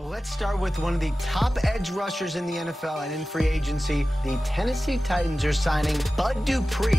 Well, let's start with one of the top edge rushers in the NFL and in free agency. The Tennessee Titans are signing Bud Dupree.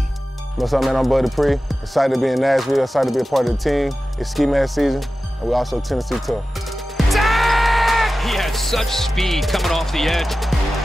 What's up, man? I'm Bud Dupree. Excited to be in Nashville. Excited to be a part of the team. It's ski mask season, and we're also Tennessee tough. He had such speed coming off the edge.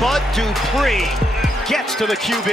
Bud Dupree gets to the QB.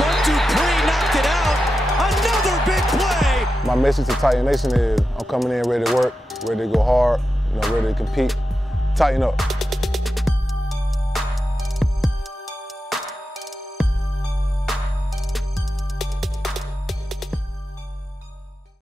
Bud Dupree knocked it out. Another big play. My message to Titan Nation is I'm coming in ready to work, ready to go hard, you know, ready to compete. Titan up.